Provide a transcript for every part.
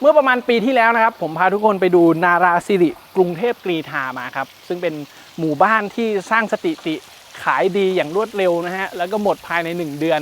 เมื่อประมาณปีที่แล้วนะครับ ผมพาทุกคนไปดูนาราสิริกรุงเทพกรีฑามาครับ ซึ่งเป็นหมู่บ้านที่สร้างสถิติขายดีอย่างรวดเร็วนะฮะแล้วก็หมดภายใน 1 เดือน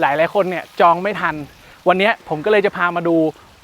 หลายหลายคนเนี่ยจองไม่ทัน วันนี้ผมก็เลยจะพามาดู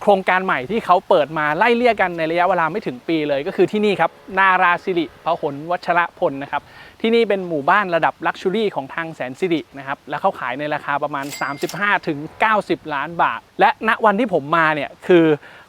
โครงการใหม่ที่เขาเปิดมาไล่เลี่ยกันในระยะเวลาไม่ถึงปีเลย ก็คือที่นี่ครับนาราสิริพหลวัชระพลนะครับ ที่นี่เป็นหมู่บ้านระดับลักชัวรี่ของทางแสนสิรินะครับแล้วเขาขายในราคาประมาณ 35ถึง90 ล้านบาท และณวันที่ผมมาเนี่ยคือ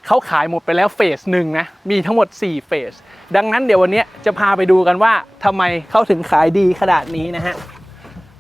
เขาขายหมดไปแล้วเฟสหนึ่งนะมีทั้งหมด 4 เฟส ดังนั้นเดี๋ยววันนี้จะพาไปดูกันว่าทำไมเขาถึงขายดีขนาดนี้นะฮะ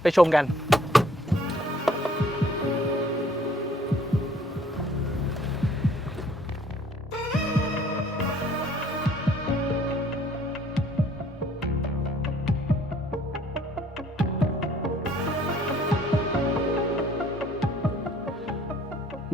ไปชมกัน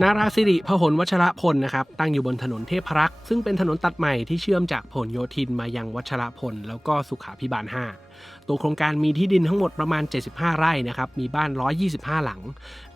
นาราสิริพหลวัชรพลนะครับตั้งอยู่บนถนนเทพรักษ์ซึ่งเป็นถนนตัดใหม่ที่เชื่อมจากผลโยธินมายังวัชรพล แล้วก็สุขาพิบาล 5 ตัวโครงการมีที่ดินทั้งหมดประมาณ 75 ไร่นะครับมีบ้าน 125 หลัง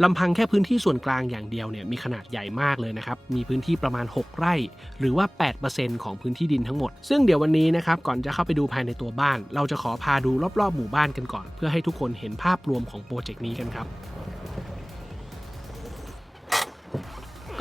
ลำพังแค่พื้นที่ส่วนกลางอย่างเดียวเนี่ยมีขนาดใหญ่มากเลยนะครับมีพื้นที่ประมาณ 6 ไร่ หรือว่า 8%ของพื้นที่ดินทั้งหมด ซึ่งเดี๋ยววันนี้นะครับก่อนจะเข้าไปดูภายในตัวบ้าน เราจะขอพาดูรอบๆหมู่บ้านกันก่อน เพื่อให้ทุกคนเห็นภาพรวมของโปรเจกต์นี้กันครับ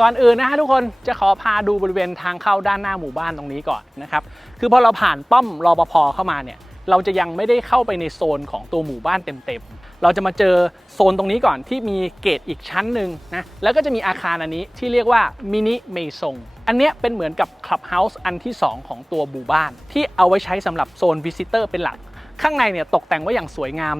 ก่อนอื่นนะฮะทุกคนจะขอพาดูบริเวณทางเข้าด้านหน้าหมู่บ้านตรงนี้ก่อนนะครับคือพอเราผ่านป้อมรอปภเข้ามาเนี่ยเราจะยังไม่ได้เข้าไปในโซนของตัวหมู่บ้านเต็มๆ เราจะมาเจอโซนตรงนี้ก่อนที่มีเกตอีกชั้นหนึ่งนะ แล้วก็จะมีอาคารอันนี้ที่เรียกว่ามินิเมซง อันเนี้ยเป็นเหมือนกับคลับเฮาส์อันที่ 2 ของตัวหมู่บ้าน ที่เอาไว้ใช้สำหรับโซนวิสิเตอร์เป็นหลัก ข้างในเนี่ยตกแต่งไว้อย่างสวยงาม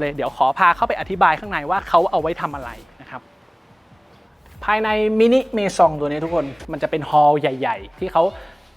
เลย เดี๋ยวขอพาเข้าไปอธิบายข้างในว่าเขาเอาไว้ทำอะไร ภายในมินิเมซองตัวนี้ทุกคน มันจะเป็นฮอลล์ใหญ่ ๆ ที่เขา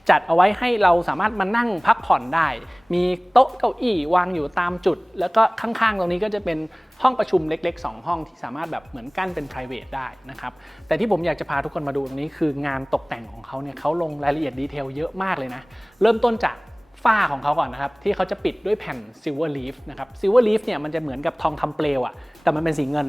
จัดเอาไว้ให้เราสามารถมานั่งพักผ่อนได้ มีโต๊ะเก้าอี้วางอยู่ตามจุด แล้วก็ข้างๆ ตรงนี้ก็จะเป็นห้องประชุมเล็ก ๆ 2 ห้องที่สามารถแบบเหมือนกั้นเป็น p r i v a t ได้นะครับ แต่ที่ผมอยากจะพาทุกคนมาดูตรงนี้คืองานตกแต่งของเขาเนี่ยเขาลงรายละเอียดดีเทลเยอะมากเลยนะ เริ่มต้นจากฝ้าของเขาก่อนนะครับ ที่เขาจะปิดด้วยแผ่นซิลเวอร์ลีฟนะครับซิลเวอร์ลีฟเนี่ยมันจะเหมือนกับทองคำเปลวอะแต่มันเป็นสีเงิน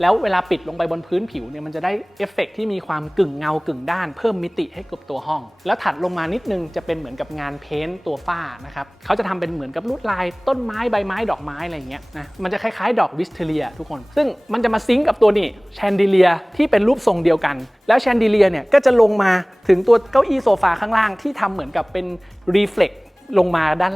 แล้วเวลาปิดลงไปบนพื้นผิวเนี่ยมันจะได้เอฟเฟกต์ที่มีความกึ่งเงากึ่งด้าน เพิ่มมิติให้กับตัวห้อง แล้วถัดลงมานิดนึงจะเป็นเหมือนกับงานเพ้นท์ตัวฝ้านะครับเขาจะทำเป็นเหมือนกับลวดลายต้นไม้ใบไม้ดอกไม้อะไรอย่างเงี้ยนะมันจะคล้ายๆ ดอกวิสเทเลีย ทุกคน ซึ่งมันจะมาซิงก์กับตัวนี้แชนเดเลียที่เป็นรูปทรงเดียวกัน แล้วแชนเดเลียเนี่ยก็จะลงมาถึงตัวเก้าอี้โซฟาข้างล่างที่ทำเหมือนกับเป็นรีเฟล็ก ลงมาด้าน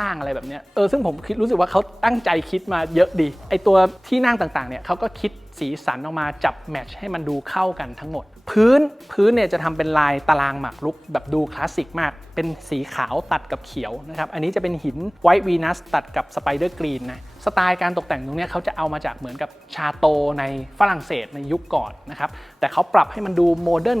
ล่างอะไรแบบนี้เออซึ่งผมคิดรู้สึกว่าเขาตั้งใจคิดมาเยอะดีไอตัวที่นั่งต่างๆเนี่ยเขาก็คิดสีสันออกมาจับแมทช์ให้มันดูเข้ากันทั้งหมด พื้นพื้นเนี่ยจะทำเป็นลายตารางหมากรุกแบบดูคลาสสิกมาก เป็นสีขาวตัดกับเขียวนะครับ อันนี้จะเป็นหินไวท์วีนัสตัดกับสไปเดอร์กรีนนะสไตล์การตกแต่งตรงนี้เขาจะเอามาจากเหมือนกับชาโตในฝรั่งเศสในยุคก่อนนะครับ แต่เขาปรับให้มันดูโมเดิร์น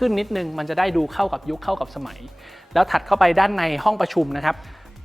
ขึ้นนิดนึง มันจะได้ดูเข้ากับยุคเข้ากับสมัย แล้วถัดเข้าไปด้านในห้องประชุมนะครับ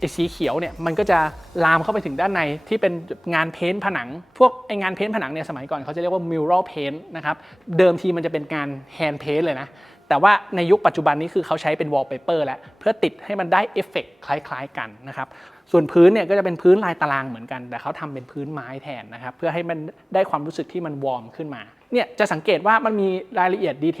ไอ้สีเขียวเนี่ยมันก็จะลามเข้าไปถึงด้านในที่เป็นงานเพ้นผนัง พวกไองานเพ้นผนังเนี่ยสมัยก่อนเขาจะเรียกว่า mural paint นะครับเดิมทีมันจะเป็นงาน hand paint เลยนะ แต่ว่าในยุคปัจจุบันนี้คือเขาใช้เป็น wallpaper แล้ว เพื่อติดให้มันได้เอฟเฟกต์คล้ายๆกันนะครับ ส่วนพื้นเนี่ยก็จะเป็นพื้นลายตารางเหมือนกัน แต่เขาทำเป็นพื้นไม้แทนนะครับ เพื่อให้มันได้ความรู้สึกที่มันวอร์มขึ้นมา เนี่ยจะสังเกตว่ามันมีรายละเอียดดีเท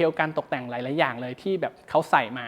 ลการตกแต่งหลาย ๆ อย่างเลยที่แบบเขาใส่มา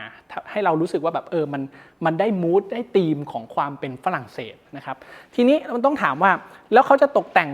ให้เรารู้สึกว่าแบบเออมันมันได้มูดได้ธีมของความเป็นฝรั่งเศสนะครับ ทีนี้มันต้องถามว่าแล้วเขาจะตกแต่ง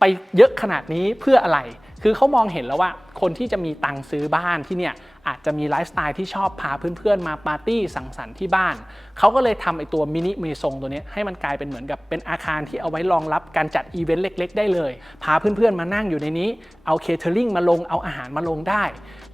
ไปเยอะขนาดนี้เพื่ออะไร คือเขามองเห็นแล้วว่าคนที่จะมีตังค์ซื้อบ้านที่เนี่ยอาจจะมีไลฟ์สไตล์ที่ชอบพาเพื่อนๆ มาปาร์ตี้สังสรรค์ที่บ้าน เขาก็เลยทำไอตัวมินิเมซงตัวนี้ให้มันกลายเป็นเหมือนกับเป็นอาคารที่เอาไว้รองรับการจัดอีเวนต์เล็ก ๆ ได้เลย พาเพื่อนๆ มานั่งอยู่ในนี้ เอาเคเทอริงมาลง เอาอาหารมาลงได้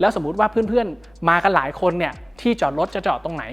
แล้วสมมุติว่าเพื่อนๆ มากันหลายคนเนี่ยที่จอดรถจะจอดตรงไหน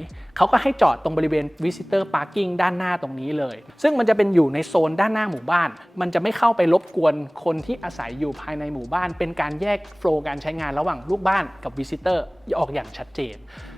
เขาก็ให้จอดตรงบริเวณ visitor parking ด้านหน้าตรงนี้เลย ซึ่งมันจะเป็นอยู่ในโซนด้านหน้าหมู่บ้าน มันจะไม่เข้าไปรบกวนคนที่อาศัยอยู่ภายในหมู่บ้าน เป็นการแยกโฟล์การใช้งานระหว่างลูกบ้านกับ visitor ออกอย่างชัดเจน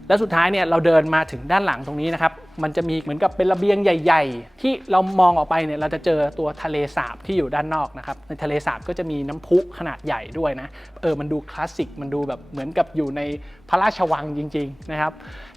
แล้วสุดท้ายเนี่ยเราเดินมาถึงด้านหลังตรงนี้นะครับ มันจะมีเหมือนกับเป็นระเบียงใหญ่ ๆ ที่เรามองออกไปเนี่ยเราจะเจอตัวทะเลสาบที่อยู่ด้านนอกนะครับ ในทะเลสาบก็จะมีน้ำพุขนาดใหญ่ด้วยนะ เออ มันดูคลาสสิก มันดูแบบเหมือนกับอยู่ในพระราชวังจริง ๆ นะครับ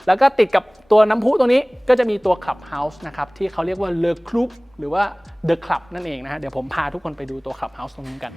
แล้วก็ติดกับตัวน้ำพุตรงนี้ก็จะมีตัวคลับเฮาส์นะครับ ที่เขาเรียกว่าเลอคลุปหรือว่าเดอะคลับนั่นเองนะฮะ เดี๋ยวผมพาทุกคนไปดูตัวคลับเฮาส์ตรงนี้กัน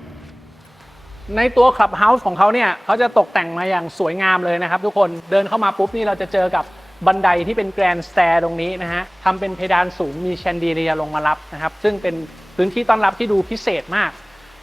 ในตัวคลับเฮาส์ของเขาเนี่ยเขาจะตกแต่งมาอย่างสวยงามเลยนะครับทุกคนเดินเข้ามาปุ๊บนี่เราจะเจอกับบันไดที่เป็นแกรนด์สแตร์ตรงนี้นะฮะทำเป็นเพดานสูงมีแชนเดเรียลงมารับนะครับ ซึ่งเป็นพื้นที่ต้อนรับที่ดูพิเศษมาก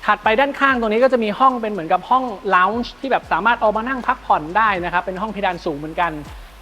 ถัดไปด้านข้างตรงนี้ก็จะมีห้องเป็นเหมือนกับห้องลาวน์ที่แบบสามารถเอามานั่งพักผ่อนได้นะครับ เป็นห้องเพดานสูงเหมือนกัน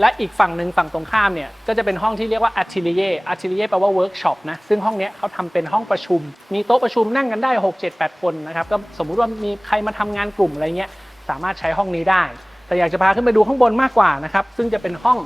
และอีกฝั่งหนึ่งฝั่งตรงข้ามเนี่ยก็จะเป็นห้องที่เรียกว่า atelier atelier แปลว่า workshop นะซึ่งห้องนี้เขาทำเป็นห้องประชุม มีโต๊ะประชุมนั่งกันได้ 6 7 8 คนนะครับก็สมมุติว่ามีใครมาทำงานกลุ่มอะไรเงี้ยสามารถใช้ห้องนี้ได้ แต่อยากจะพาขึ้นไปดูข้างบนมากกว่านะครับซึ่งจะเป็นห้อง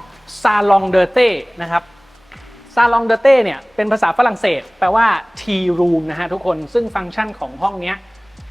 salon de thé นะครับซาลองเดเต้เนี่ยเป็นภาษาฝรั่งเศส แปลว่า tea room นะฮะทุกคนซึ่งฟังก์ชันของห้องนี้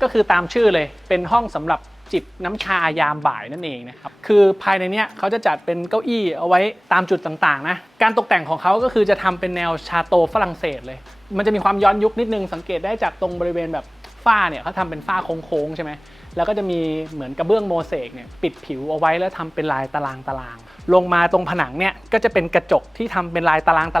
ก็คือตามชื่อเลยเป็นห้องสำหรับ จิบน้ำชายามบ่ายนั่นเองนะครับคือภายในเนี้ยเขาจะจัดเป็นเก้าอี้เอาไว้ตามจุดต่างๆนะการตกแต่งของเขาก็คือจะทำเป็นแนวชาโตฝรั่งเศสเลย มันจะมีความย้อนยุคนิดนึงสังเกตได้จากตรงบริเวณแบบฝ้าเนี่ยเขาทำเป็นฝ้าโค้งๆใช่ไหมแล้วก็จะมีเหมือนกระเบื้องโมเสกเนี่ยปิดผิวเอาไว้แล้วทำเป็นลายตารางตาราง ลงมาตรงผนังเนี่ยก็จะเป็นกระจกที่ทำเป็นลายตารางตา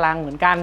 รางเหมือนกัน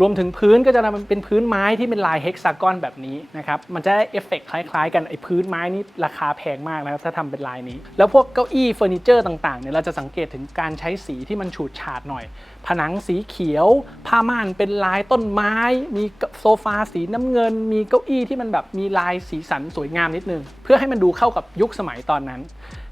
รวมถึงพื้นก็จะเป็นพื้นไม้ที่เป็นลายเฮกซากอนแบบนี้นะครับ มันจะได้เอฟเฟกต์คล้ายๆ กันไอ้พื้นไม้นี่ราคาแพงมากนะครับถ้าทำเป็นลายนี้ แล้วพวกเก้าอี้เฟอร์นิเจอร์ต่างๆเนี่ยเราจะสังเกตถึงการใช้สีที่มันฉูดฉาดหน่อย ผนังสีเขียว ผ้าม่านเป็นลายต้นไม้ มีโซฟาสีน้ำเงิน มีเก้าอี้ที่มันแบบมีลายสีสันสวยงามนิดนึง เพื่อให้มันดูเข้ากับยุคสมัยตอนนั้น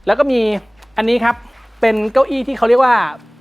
แล้วก็มีอันนี้ครับเป็นเก้าอี้ที่เขาเรียกว่า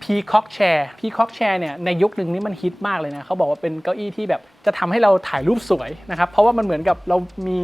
Peacock Chair Peacock Chair เนี่ยในยุคหนึ่งนี้มันฮิตมากเลยนะเขาบอกว่าเป็นเก้าอี้ที่แบบจะทำให้เราถ่ายรูปสวยนะครับเพราะว่ามันเหมือนกับเรามี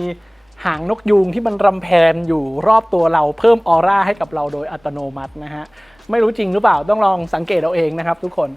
หางนกยูงที่มันรำแพนอยู่รอบตัวเราเพิ่มออร่าให้กับเราโดยอัตโนมัตินะฮะไม่รู้จริงหรือเปล่าต้องลองสังเกตเอาเองนะครับทุกคน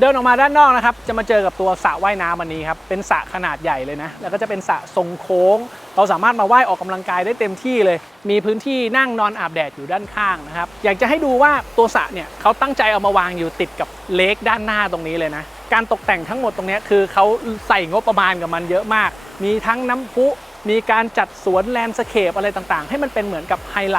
เดินออกมาด้านนอกนะครับ จะมาเจอกับตัวสระว่ายน้ำอันนี้ครับ เป็นสระขนาดใหญ่เลยนะ แล้วก็จะเป็นสระทรงโค้ง เราสามารถมาว่ายออกกำลังกายได้เต็มที่เลย มีพื้นที่นั่งนอนอาบแดดอยู่ด้านข้างนะครับ อยากจะให้ดูว่าตัวสระเนี่ยเขาตั้งใจเอามาวางอยู่ติดกับเลคด้านหน้าตรงนี้เลยนะ การตกแต่งทั้งหมดตรงเนี้ยคือเขาใส่งบประมาณกับมันเยอะมาก มีทั้งน้ำพุ มีการจัดสวนแลนด์สเคปอะไรต่างๆ ให้มันเป็นเหมือนกับไฮไล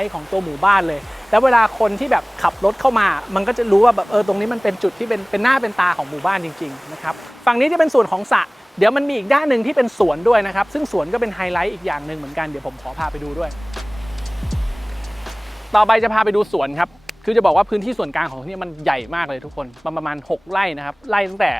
ท์ของตัวหมู่บ้านเลย แล้วเวลาคนที่แบบขับรถเข้ามา มันก็จะรู้ว่าแบบเออตรงนี้มันเป็นจุดที่เป็นเป็นหน้าเป็นตาของหมู่บ้านจริงๆนะครับฝั่งนี้จะเป็นส่วนของสระเดี๋ยวมันมีอีกด้านหนึ่งที่เป็นสวนด้วยนะครับ ซึ่งสวนก็เป็นไฮไลท์อีกอย่างหนึ่งเหมือนกันเดี๋ยวผมขอพาไปดูด้วย ต่อไปจะพาไปดูสวนครับ คือจะบอกว่าพื้นที่ส่วนกลางของที่นี่มันใหญ่มากเลยทุกคนประมาณ 6 ไร่นะครับไล่ตั้งแต่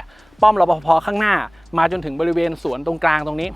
ป้อมรปภข้างหน้า มาจนถึงบริเวณสวนตรงกลางตรงนี้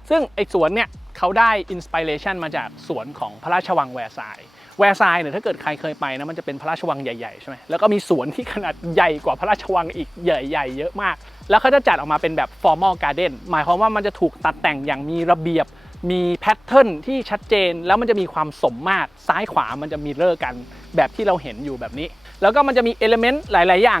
ซึ่งไอ้สวนเนี่ยเขาได้อินสปิเรชันมาจากสวนของพระราชวังแวร์ซาย แวร์ซายน์เนี่ยถ้าเกิดใครเคยไปนะมันจะเป็นพระราชวังใหญ่ๆใช่ไหมแล้วก็มีสวนที่ขนาดใหญ่กว่าพระราชวังอีกใหญ่ๆเยอะมาก แล้วเขาจะจัดออกมาเป็นแบบ formal garden หมายความว่ามันจะถูกตัดแต่งอย่างมีระเบียบมีแพทเทิร์นที่ชัดเจนแล้วมันจะมีความสมมาตรซ้ายขวามันจะมีเลอร์กัน แบบที่เราเห็นอยู่แบบนี้ แล้วก็มันจะมีเอลเมนต์หลาย ๆ อย่าง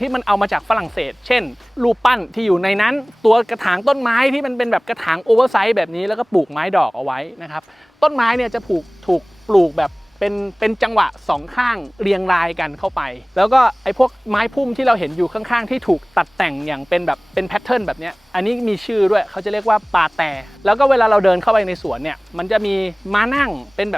ที่มันเอามาจากฝรั่งเศส เช่น รูปปั้นที่อยู่ในนั้น ตัวกระถางต้นไม้ที่มันเป็นแบบกระถางโอเวอร์ไซส์แบบนี้แล้วก็ปลูกไม้ดอกเอาไว้นะครับ ต้นไม้เนี่ยจะผูกถูกปลูกแบบ เป็นเป็นจังหวะสองข้างเรียงรายกันเข้าไป แล้วก็ไอ้พวกไม้พุ่มที่เราเห็นอยู่ข้างๆ ที่ถูกตัดแต่งอย่างเป็นแบบเป็นแพทเทิร์นแบบนี้อันนี้มีชื่อด้วยเขาจะเรียกว่าปาแต่ แล้วก็เวลาเราเดินเข้าไปในสวนเนี่ยมันจะมีม้านั่งเป็นแบ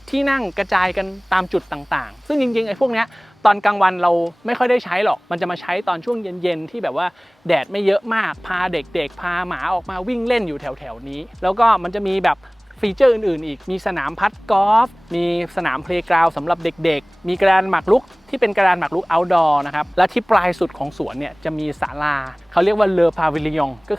บที่นั่งกระจายกันตามจุดต่างๆ ซึ่งจริงๆไอ้พวกเนี้ยตอนกลางวันเราไม่ค่อยได้ใช้หรอก มันจะมาใช้ตอนช่วงเย็นๆ ที่แบบว่าแดดไม่เยอะมาก พาเด็กๆ พาหมาออกมาวิ่งเล่นอยู่แถวๆนี้ แล้วก็มันจะมีแบบ ฟีเจอร์อื่นๆ อีก มีสนามพัดกอล์ฟ มีสนามเพลย์กราวสำหรับเด็กๆ มีกระดานหมากรุกที่เป็นกระดานหมากรุก outdoor นะครับ และที่ปลายสุดของสวนเนี่ยจะมีศาลา เขาเรียกว่าเลอพาวิลิยองก็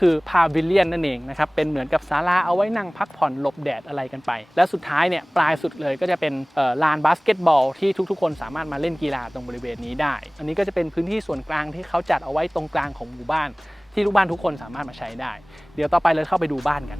คือพาวิเลียนนั่นเองนะครับ เป็นเหมือนกับศาลาเอาไว้นั่งพักผ่อนหลบแดดอะไรกันไป และสุดท้ายเนี่ยปลายสุดเลยก็จะเป็นลานบาสเกตบอลที่ทุกๆ คนสามารถมาเล่นกีฬาตรงบริเวณนี้ได้ อันนี้ก็จะเป็นพื้นที่ส่วนกลางที่เขาจัดเอาไว้ตรงกลางของหมู่บ้าน ที่ลูกบ้านทุกคนสามารถมาใช้ได้ เดี๋ยวต่อไปเลยเข้าไปดูบ้านกัน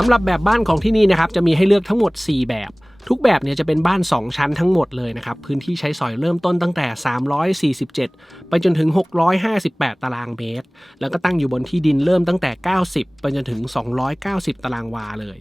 สำหรับแบบบ้านของที่นี่นะครับจะมีให้เลือกทั้งหมด 4 แบบ ทุกแบบเนี่ยจะเป็นบ้าน 2 ชั้นทั้งหมดเลยนะครับพื้นที่ใช้สอยเริ่มต้นตั้งแต่ 347 ไปจนถึง 658 ตารางเมตร แล้วก็ตั้งอยู่บนที่ดินเริ่มตั้งแต่ 90 ไปจนถึง 290 ตารางวาเลย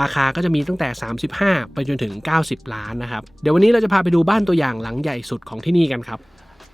ราคาก็จะมีตั้งแต่ 35 ไปจนถึง 90 ล้านนะครับเดี๋ยววันนี้เราจะพาไปดูบ้านตัวอย่างหลังใหญ่สุดของที่นี่กันครับ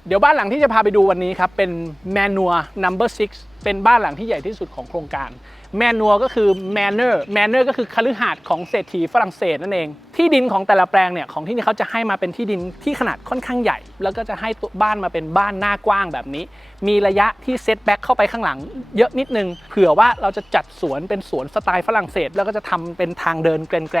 เดี๋ยวบ้านหลังที่จะพาไปดูวันนี้ครับเป็น Manua Number 6เป็นบ้านหลังที่ใหญ่ที่สุดของโครงการ แมนนัวก็คือแมนเนอร์แมนเนอร์ก็คือคฤหาสน์ของเศรษฐีฝรั่งเศสนั่นเอง ที่ดินของแต่ละแปลงเนี่ยของที่นี่เขาจะให้มาเป็นที่ดินที่ขนาดค่อนข้างใหญ่ แล้วก็จะให้ตัวบ้านมาเป็นบ้านหน้ากว้างแบบนี้ มีระยะที่เซตแบ็กเข้าไปข้างหลัง เยอะนิดนึงเผื่อว่าเราจะจัดสวนเป็นสวนสไตล์ฝรั่งเศส แล้วก็จะทำเป็นทางเดินแกร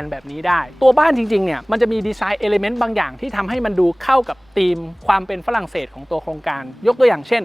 นๆแบบนี้ได้ ตัวบ้านจริงๆเนี่ยมันจะมีดีไซน์เอลิเมนต์บางอย่างที่ทำให้มันดูเข้ากับธีมความเป็นฝรั่งเศสของตัวโครงการ ยกตัวอย่างเช่น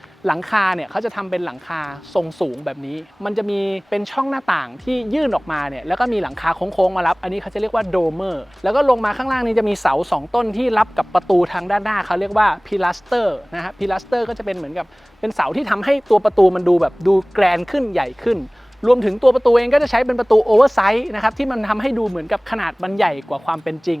หลังคาเนี่ยเขาจะทำเป็นหลังคาทรงสูงแบบนี้ มันจะมีเป็นช่องหน้าต่างที่ยื่นออกมาเนี่ยแล้วก็มีหลังคาโค้งๆมารับ อันนี้เขาจะเรียกว่าโดเมอร์แล้วก็ลงมาข้างล่างนี้จะมีเสา 2 ต้นที่รับกับประตูทางด้านหน้าเขาเรียกว่าพิลัสเตอร์นะฮะพิลัสเตอร์ก็จะเป็นเหมือนกับเป็นเสาที่ทำให้ตัวประตูมันดูแบบดูแกรนขึ้นใหญ่ขึ้นรวมถึงตัวประตูเองก็จะใช้เป็นประตูโอเวอร์ไซส์นะครับที่มันทำให้ดูเหมือนกับขนาดมันใหญ่กว่าความเป็นจริง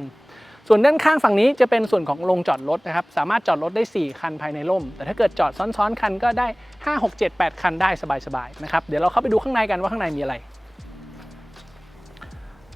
ส่วนด้านข้างฝั่งนี้จะเป็นส่วนของโรงจอดรถนะครับ สามารถจอดรถได้ 4 คันภายในร่ม แต่ถ้าเกิดจอดซ้อนๆ คันก็ได้ 5 6 7 8 คันได้สบายๆ นะครับ เดี๋ยวเราเข้าไปดูข้างในกันว่าข้างในมีอะไร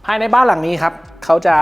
ภายในบ้านหลังนี้ครับ เขาจะ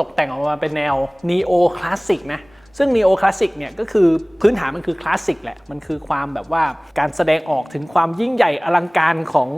ตกแต่งออกมาเป็นแนว neo classic นะซึ่ง neo classic เนี่ยก็คือพื้นฐานมันคือคลาสสิกแหละ มันคือความแบบว่าการแสดงออกถึงความยิ่งใหญ่อลังการของ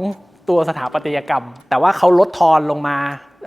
ตัวสถาปัตยกรรม แต่ว่าเขาลดทอนลงมา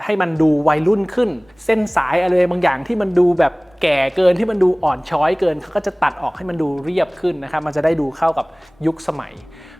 ให้มันดูวัยรุ่นขึ้น เส้นสายอะไรบางอย่างที่มันดูแบบ แก่เกินที่มันดูอ่อนช้อยเกินเขาก็จะตัดออกให้มันดูเรียบขึ้นนะครับมันจะได้ดูเข้ากับยุคสมัย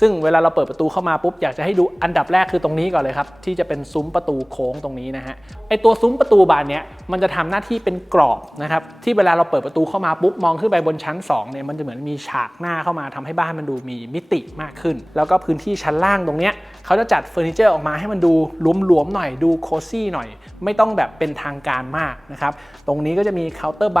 ซึ่งเวลาเราเปิดประตูเข้ามาปุ๊บอยากจะให้ดูอันดับแรกคือตรงนี้ก่อนเลยครับที่จะเป็นซุ้มประตูโค้งตรงนี้นะฮะไอตัวซุ้มประตูบานเนี้ยมันจะทำหน้าที่เป็นกรอบนะครับที่เวลาเราเปิดประตูเข้ามาปุ๊บมองขึ้นไปบนชั้น2เนี่ยมันจะเหมือนมีฉากหน้าเข้ามาทำให้บ้านมันดูมีมิติมากขึ้น แล้วก็พื้นที่ชั้นล่างตรงเนี้ยเขาจะจัดเฟอร์นิเจอร์ออกมาให้มันดูหลวมๆหน่อยดูโคซี่หน่อย ไม่ต้องแบบเป็นทางการมากนะครับ ตรงนี้ก็จะมีเคาน์เตอร์บ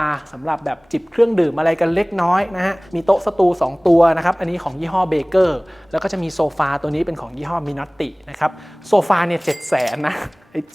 าร์สำหรับแบบจิบเครื่องดื่มอะไรกันเล็กน้อยนะฮะ มีโต๊ะสตู 2 ตัวนะครับ อันนี้ของยี่ห้อเบเกอร์ แล้วก็จะมีโซฟาตัวนี้เป็นของยี่ห้อมินอตตินะครับ โซฟาเนี่ยเจ็ดแสนนะ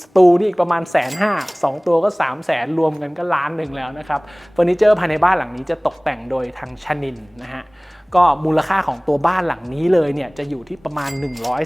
สตูนี่อีกประมาณแสนห้าสองตัวก็3 0 0แสนรวมกันก็ล้านหนึ่งแล้วนะครับเฟอร์นิเจอร์ภายในบ้านหลังนี้จะตกแต่งโดยทางชนินนะฮะก็มูลค่าของตัวบ้านหลังนี้เลยเนี่ยจะอยู่ที่ประมาณ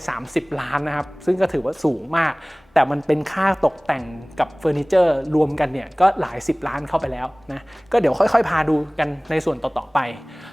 130 ล้านนะครับ ซึ่งก็ถือว่าสูงมาก แต่มันเป็นค่าตกแต่งกับเฟอร์นิเจอร์รวมกันเนี่ยก็หลาย 10 ล้านเข้าไปแล้วนะก็เดี๋ยวค่อยๆ พาดูกันในส่วนต่อๆไป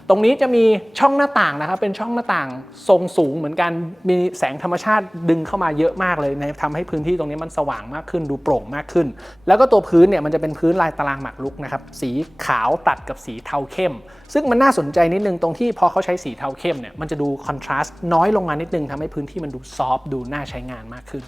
ตรงนี้จะมีช่องหน้าต่างนะครับเป็นช่องหน้าต่างทรงสูงเหมือนกันมีแสงธรรมชาติดึงเข้ามาเยอะมากเลยนะทำให้พื้นที่ตรงนี้มันสว่างมากขึ้นดูโปร่งมากขึ้น แล้วก็ตัวพื้นเนี่ยมันจะเป็นพื้นลายตารางหมากรุกนะครับสีขาวตัดกับสีเทาเข้ม ซึ่งมันน่าสนใจนิดนึงตรงที่พอเขาใช้สีเทาเข้มเนี่ยมันจะดูคอนทราสต์น้อยลงมานิดนึงทำให้พื้นที่มันดูซอฟต์ดูน่าใช้งานมากขึ้น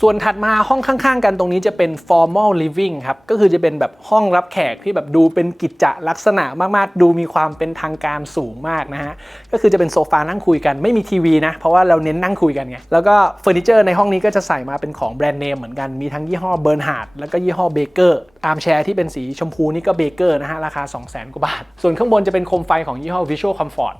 ส่วนถัดมาห้องข้างๆ กันตรงนี้จะเป็น formal living ครับ ก็คือจะเป็นแบบห้องรับแขกที่แบบดูเป็นกิจจะลักษณะมากๆ ดูมีความเป็นทางการสูงมากนะฮะ ก็คือจะเป็นโซฟานั่งคุยกันไม่มีทีวีนะ เพราะว่าเราเน้นนั่งคุยกันไง แล้วก็เฟอร์นิเจอร์ในห้องนี้ก็จะใส่มาเป็นของแบรนด์เนมเหมือนกัน มีทั้งยี่ห้อเบิร์นฮาร์ดแล้วก็ยี่ห้อเบเกอร์อาร์มแชร์ที่เป็นสีชมพูนี่ก็เบเกอร์นะฮะราคา 2 0 0 0 0 0กว่าบาท ส่วนข้างบนจะเป็นโคมไฟของยี่ห้อ Visual Comfort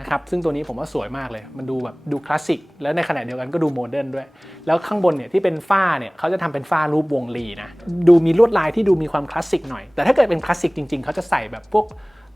นะครับซึ่งตัวนี้ผมว่าสวยมากเลย มันดูแบบดูคลาสสิกแล้วในขณะเดียวกันก็ดูโมเดิร์นด้วย แล้วข้างบนเนี่ยที่เป็นฝ้าเนี่ยเขาจะทำเป็นฝ้ารูปวงรีนะดูมีลวดลายที่ดูมีความคลาสสิกหน่อย แต่ถ้าเกิดเป็นคลาสสิกจริงๆ เขาจะใส่แบบพวก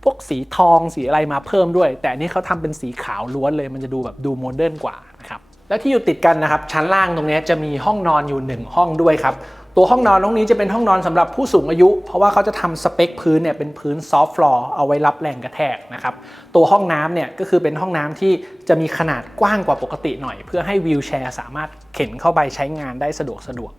พวกสีทองสีอะไรมาเพิ่มด้วย แต่อันนี้เขาทำเป็นสีขาวล้วนเลย มันจะดูแบบดูโมเดิร์นกว่านะครับแล้วที่อยู่ติดกันนะครับชั้นล่างตรงนี้จะมีห้องนอนอยู่ 1 ห้องด้วยครับตัวห้องนอนตรงนี้จะเป็นห้องนอนสำหรับผู้สูงอายุ เพราะว่าเขาจะทำสเปคพื้นเนี่ยเป็นพื้นซอฟต์ฟลอร์เอาไว้รับแรงกระแทกนะครับตัวห้องน้ำเนี่ยก็คือเป็นห้องน้ำที่จะมีขนาดกว้างกว่าปกติหน่อย เพื่อให้วีลแชร์สามารถ เข็นเข้าไปใช้งานได้สะดวกสะดวก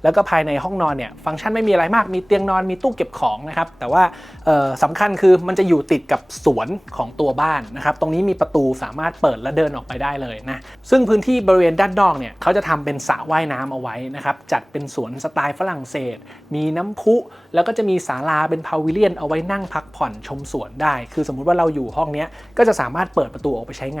แล้วก็ภายในห้องนอนเนี่ยฟังก์ชันไม่มีอะไรมาก มีเตียงนอนมีตู้เก็บของนะครับ แต่ว่าเอ่อสำคัญคือมันจะอยู่ติดกับสวนของตัวบ้านนะครับ ตรงนี้มีประตูสามารถเปิดและเดินออกไปได้เลยนะ ซึ่งพื้นที่บริเวณด้านนอกเนี่ยเขาจะทำเป็นสระว่ายน้ำเอาไว้นะครับ จัดเป็นสวนสไตล์ฝรั่งเศส มีน้ำพุแล้วก็จะมีศาลาเป็นพาวิเลียนเอาไว้นั่งพักผ่อนชมสวนได้ คือสมมุติว่าเราอยู่ห้องนี้ก็จะสามารถเปิดประตูออกไปใช้ง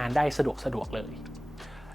านได้สะดวกสะดวกเลย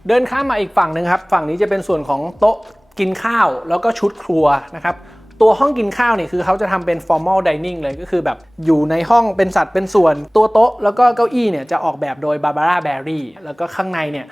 เดินข้ามมาอีกฝั่งหนึ่งครับ ฝั่งนี้จะเป็นส่วนของโต๊ะกินข้าวแล้วก็ชุดครัวนะครับตัวห้องกินข้าวเนี่ยคือเขาจะทำเป็น formal dining เลยก็คือแบบอยู่ในห้องเป็นสัดเป็นส่วนตัวโต๊ะ แล้วก็เก้าอี้เนี่ยจะออกแบบโดย Barbara Berry แล้วก็ข้างในเนี่ย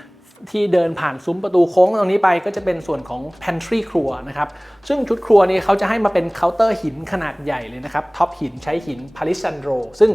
ที่เดินผ่านซุ้มประตูโค้งตรงนี้ไปก็จะเป็นส่วนของ pantry ครัวนะครับซึ่งชุดครัวนี้เขาจะให้มาเป็นเคาน์เตอร์หินขนาดใหญ่เลยนะครับท็อปหินใช้หินพาริสันโดซึ่ง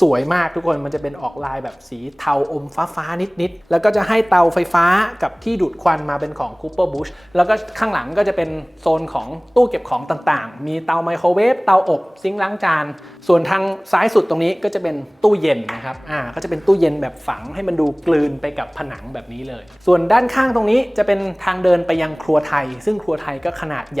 สวยมากทุกคนมันจะเป็นออกลายแบบสีเทาอมฟ้าฟ้าๆนิดๆ แล้วก็จะให้เตาไฟฟ้ากับที่ดูดควันมาเป็นของ Cooper Bush แล้วก็ข้างหลังก็จะเป็นโซนของตู้เก็บของต่างๆ มีเตาไมโครเวฟเตาอบซิงค์ล้างจาน ส่วนทางซ้ายสุดตรงนี้ก็จะเป็นตู้เย็นนะครับอ่าก็จะเป็นตู้เย็นแบบฝังให้มันดูกลืนไปกับผนังแบบนี้เลย ส่วนด้านข้างตรงนี้จะเป็นทางเดินไปยังครัวไทย ซึ่งครัวไทยก็ขนาดให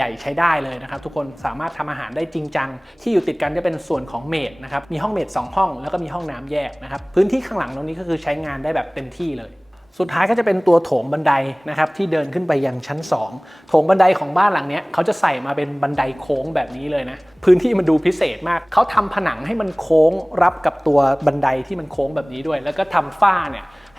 ญ่ใช้ได้เลยนะครับทุกคนสามารถทำอาหารได้จริงจังที่อยู่ติดกันจะเป็นส่วนของเมดนะครับมีห้องเมดสองห้องแล้วก็มีห้องน้ำแยกนะครับพื้นที่ข้างหลังตรงนี้ก็คือใช้งานได้แบบเต็มที่เลย สุดท้ายก็จะเป็นตัวโถงบันไดนะครับที่เดินขึ้นไปยังชั้น 2 โถงบันไดของบ้านหลังเนี้ยเขาจะใส่มาเป็นบันไดโค้งแบบนี้เลยนะพื้นที่มันดูพิเศษมากเขาทำผนังให้มันโค้งรับกับตัวบันไดที่มันโค้งแบบนี้ด้วย แล้วก็ทำฝ้าเนี่ยใ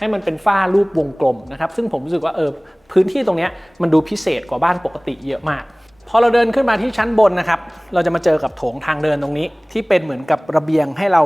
ห้มันเป็นฝ้ารูปวงกลมนะครับซึ่งผมรู้สึกว่าเออพื้นที่ตรงเนี้ยมันดูพิเศษกว่าบ้านปกติเยอะมากพอเราเดินขึ้นมาที่ชั้นบนนะครับ เราจะมาเจอกับโถงทางเดินตรงนี้ ที่เป็นเหมือนกับระเบียงให้เรา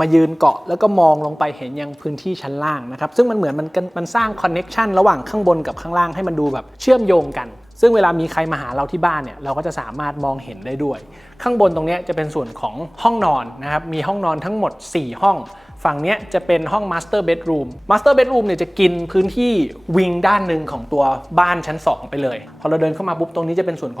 มายืนเกาะแล้วก็มองลงไปเห็นยังพื้นที่ชั้นล่างนะครับ ซึ่งมันเหมือนมันมันสร้างคอนเน็กชันระหว่างข้างบนกับข้างล่างให้มันดูแบบเชื่อมโยงกัน ซึ่งเวลามีใครมาหาเราที่บ้านเนี่ยเราก็จะสามารถมองเห็นได้ด้วย ข้างบนตรงนี้จะเป็นส่วนของห้องนอนนะครับมีห้องนอนทั้งหมด 4 ห้อง ฝั่งนี้จะเป็นห้อง Master Bedroom Master Bedroom เนี่ยจะกินพื้นที่วิงด้านหนึ่งของตัวบ้านชั้น 2 ไปเลย พอเราเดินเข้ามาปุ๊บตรงนี้จะเป็นส่วนข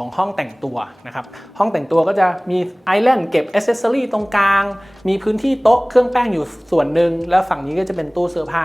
องห้องแต่งตัวนะครับ ห้องแต่งตัวก็จะมีไอแลนด์เก็บอ c เซสซอรี่ตรงกลาง มีพื้นที่โต๊ะเครื่องแป้งอยู่ส่วนหนึ่งแล้วฝั่งนี้ก็จะเป็นตู้เสื้อผ้า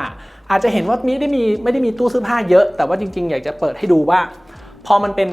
อาจจะเห็นว่าไม่ได้มีไม่ได้มีตู้เสื้อผ้าเยอะ แต่ว่าจริง ๆ อยากจะเปิดให้ดูว่า พอมันเป็น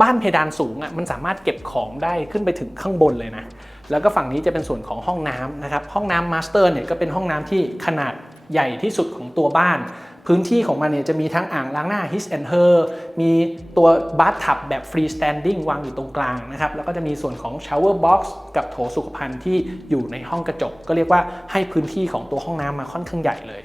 บ้านเพดานสูงอะมันสามารถเก็บของได้ขึ้นไปถึงข้างบนเลยนะ แล้วก็ฝั่งนี้จะเป็นส่วนของห้องน้ำนะครับ ห้องน้ำมาสเตอร์เนี่ยก็เป็นห้องน้ำที่ขนาดใหญ่ที่สุดของตัวบ้าน พื้นที่ของมันเนี่ยจะมีทั้งอ่างล้างหน้า his and her มีตัวบาร์ทับแบบ free standing วางอยู่ตรงกลางนะครับ แล้วก็จะมีส่วนของ shower box กับโถสุขภัณฑ์ที่อยู่ในห้องกระจก ก็เรียกว่าให้พื้นที่ของตัวห้องน้ำมาค่อนข้างใหญ่เลย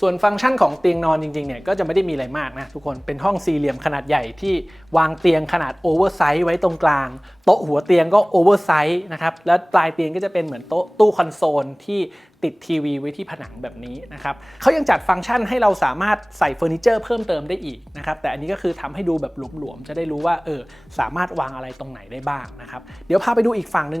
ส่วนฟังก์ชันของเตียงนอนจริงๆเนี่ยก็จะไม่ได้มีอะไรมากนะทุกคนเป็นห้องสี่เหลี่ยมขนาดใหญ่ที่วางเตียงขนาดโอเวอร์ไซส์ไว้ตรงกลาง โต๊ะหัวเตียงก็โอเวอร์ไซส์นะครับแล้วปลายเตียงก็จะเป็นเหมือนโต๊ะตู้คอนโซลที่ติดทีวีไว้ที่ผนังแบบนี้นะครับเขายังจัดฟังก์ชันให้เราสามารถใส่เฟอร์นิเจอร์เพิ่มเติมได้อีกนะครับแต่อันนี้ก็คือทำให้ดูแบบหลวมๆจะได้รู้ว่าเออสามารถวางอะไรตรงไหนได้บ้างนะครับเดี๋ยวพาไปดูอีกฝั่งหนึ่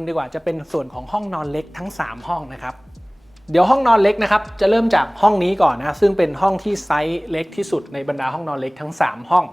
งดีกว่าจะเป็นส่วนของห้องนอนเล็กทั้งสามห้องนะครับ เดี๋ยวห้องนอนเล็กนะครับจะเริ่มจากห้องนี้ก่อนนะซึ่งเป็นห้องที่ไซส์เล็กที่สุดในบรรดาห้องนอนเล็กทั้ง 3 ห้อง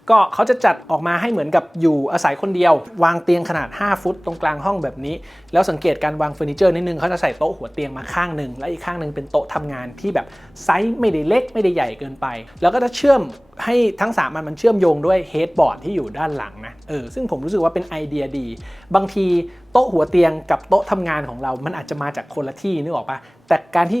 ก็เขาจะจัดออกมาให้เหมือนกับอยู่อาศัยคนเดียว วางเตียงขนาด 5 ฟุตตรงกลางห้องแบบนี้ แล้วสังเกตการวางเฟอร์นิเจอร์นิดนึงเขาจะใส่โต๊ะหัวเตียงมาข้างหนึ่งและอีกข้างหนึ่งเป็นโต๊ะทำงานที่แบบไซส์ไม่ได้เล็กไม่ได้ใหญ่เกินไป แล้วก็จะเชื่อม ให้ทั้ง3มันมันเชื่อมโยงด้วยเฮดบอร์ดที่อยู่ด้านหลังนะเออซึ่งผมรู้สึกว่าเป็นไอเดียดี บางทีโต๊ะหัวเตียงกับโต๊ะทำงานของเรา มันอาจจะมาจากคนละที่นึกออกปะแต่การที่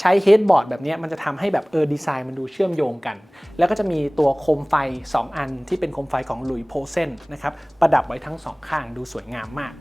ใช้เฮดบอร์ดแบบนี้มันจะทำให้แบบเออดีไซน์มันดูเชื่อมโยงกัน แล้วก็จะมีตัวโคมไฟ 2 อันที่เป็นโคมไฟของหลุยโพเซนนะครับประดับไว้ทั้งสองข้างดูสวยงามมาก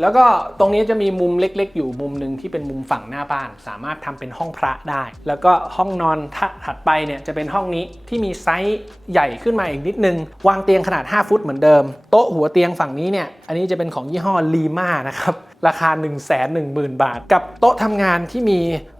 แล้วก็ตรงนี้จะมีมุมเล็กๆ อยู่มุมหนึ่งที่เป็นมุมฝั่งหน้าบ้าน สามารถทำเป็นห้องพระได้ แล้วก็ห้องนอนถัดไปเนี่ยจะเป็นห้องนี้ที่มีไซส์ใหญ่ขึ้นมาอีกนิดนึง วางเตียงขนาด 5 ฟุตเหมือนเดิม โต๊ะหัวเตียงฝั่งนี้เนี่ยอันนี้จะเป็นของยี่ห้อลีมานะครับราคา 1 1 0 0 0 0 บาท กับโต๊ะทำงานที่มี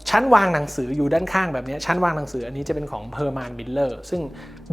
ชั้นวางหนังสืออยู่ด้านข้างแบบนี้ชั้นวางหนังสืออันนี้จะเป็นของเพอร์มานบิลเลอร์ซึ่ง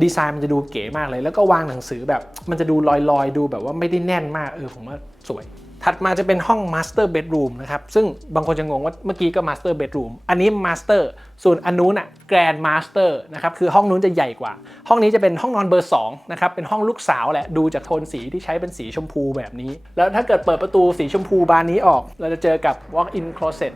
ดีไซน์มันจะดูเก๋มากเลย แล้วก็วางหนังสือแบบมันจะดูลอยๆ ดูแบบว่าไม่ได้แน่นมากเออผมว่าสวย ถัดมาจะเป็นห้อง Master Bedroom นะครับ ซึ่งบางคนจะงงว่าเมื่อกี้ก็ Master Bedroom อันนี้ Master ส่วนอันนู้นอะ Grand Master นะครับคือห้องนู้นจะใหญ่กว่า ห้องนี้จะเป็นห้องนอนเบอร์2นะครับเป็นห้องลูกสาวแหละดูจากโทนสีที่ใช้เป็นสีชมพูแบบนี้ แล้วถ้าเกิดเปิดประตูสีชมพูบานนี้ออก เราจะเจอกับ Walk-in Closet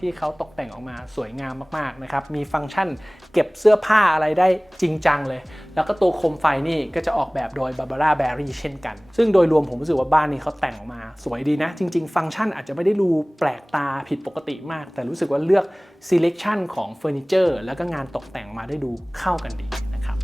ที่เขาตกแต่งออกมาสวยงามมากๆนะครับมีฟังก์ชันเก็บเสื้อผ้าอะไรได้จริงจังเลย แล้วก็ตัวโคมไฟนี่ก็จะออกแบบโดย Barbara Barry เช่นกัน ซึ่งโดยรวมผมรู้สึกว่าบ้านนี้เขาแต่งออกมา สวยดีนะ จริง ๆ ฟังก์ชันอาจจะไม่ได้ดูแปลกตาผิดปกติมาก แต่รู้สึกว่าเลือก selection ของเฟอร์นิเจอร์ แล้วก็งานตกแต่งมาได้ดูเข้ากันดีนะครับ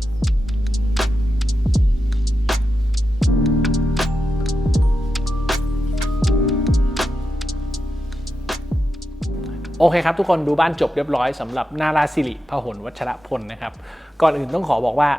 โอเคครับทุกคนดูบ้านจบเรียบร้อยสำหรับนาราสิริพหลวัชรพลนะครับ ก่อนอื่นต้องขอบอกว่า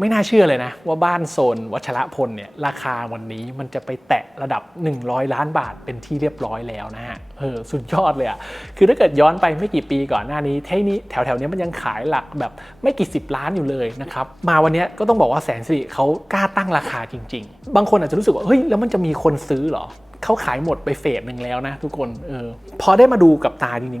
ไม่น่าเชื่อเลยนะ ว่าบ้านโซนวัชระพลเนี่ยราคาวันนี้มันจะไปแตะระดับ 100 ล้านบาทเป็นที่เรียบร้อยแล้วนะฮะเออสุดยอดเลยอะคือถ้าเกิดย้อนไปไม่กี่ปีก่อนหน้านี้เท่นี้แถวๆเนี้ยมันยังขายหลักแบบไม่กี่สิบล้านอยู่เลยนะครับมาวันนี้ก็ต้องบอกว่าแสนสิริเขากล้าตั้งราคาจริง ๆ บางคนอาจจะรู้สึกว่าเฮ้ยแล้วมันจะมีคนซื้อหรอ เขาขายหมดไปเฟสหนึ่งแล้วนะทุกคนเออพอได้มาดูกับตาจริ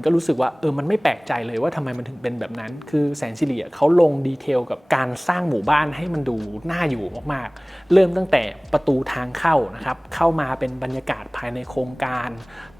งๆก็รู้สึกว่าเออมันไม่แปลกใจเลยว่าทำไมมันถึงเป็นแบบนั้น คือแสนสิริเขาลงดีเทลกับการสร้างหมู่บ้านให้มันดูน่าอยู่มากๆ เริ่มตั้งแต่ประตูทางเข้านะครับเข้ามาเป็นบรรยากาศภายในโครงการ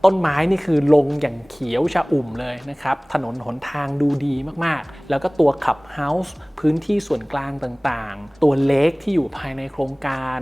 ต้นไม้นี่คือลงอย่างเขียวชะอุ่มเลยนะครับ ถนนหนทางดูดีมากๆ แล้วก็ตัวขับเฮาส์พื้นที่ส่วนกลางต่างๆ ตัวเล็กที่อยู่ภายในโครงการ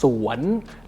สวน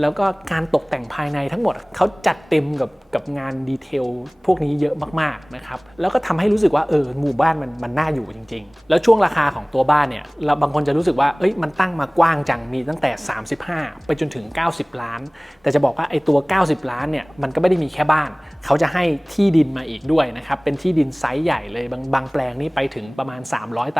แล้วก็การตกแต่งภายในทั้งหมดเขาจัดเต็มกับ กับงานดีเทลพวกนี้เยอะมากๆนะครับแล้วก็ทำให้รู้สึกว่าเออหมู่บ้านมันมันน่าอยู่จริง ๆ แล้วช่วงราคาของตัวบ้านเนี่ยเราบางคนจะรู้สึกว่าเอ้ยมันตั้งมากว้างจังมีตั้งแต่ 35 ไปจนถึง 90 ล้าน แต่จะบอกว่าไอ้ตัว 90 ล้านเนี่ยมันก็ไม่ได้มีแค่บ้าน เขาจะให้ที่ดินมาอีกด้วยนะครับเป็นที่ดินไซส์ใหญ่เลยบางบางแปลงนี่ไปถึงประมาณ 300 ต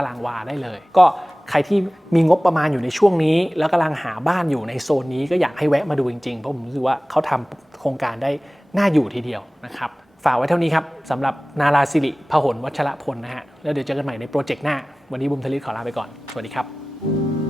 ารางวาได้เลย ก็ใครที่มีงบประมาณอยู่ในช่วงนี้ แล้วกำลังหาบ้านอยู่ในโซนนี้ก็อยากให้แวะมาดูจริงๆ เพราะผมรู้สึกว่าเขาทำโครงการได้ น่าอยู่ทีเดียวนะครับ ฝากไว้เท่านี้ครับสำหรับนาราสิริพหลวัชรพลนะฮะ แล้วเดี๋ยวเจอกันใหม่ในโปรเจกต์หน้า วันนี้บุมทลิตขอลาไปก่อน สวัสดีครับ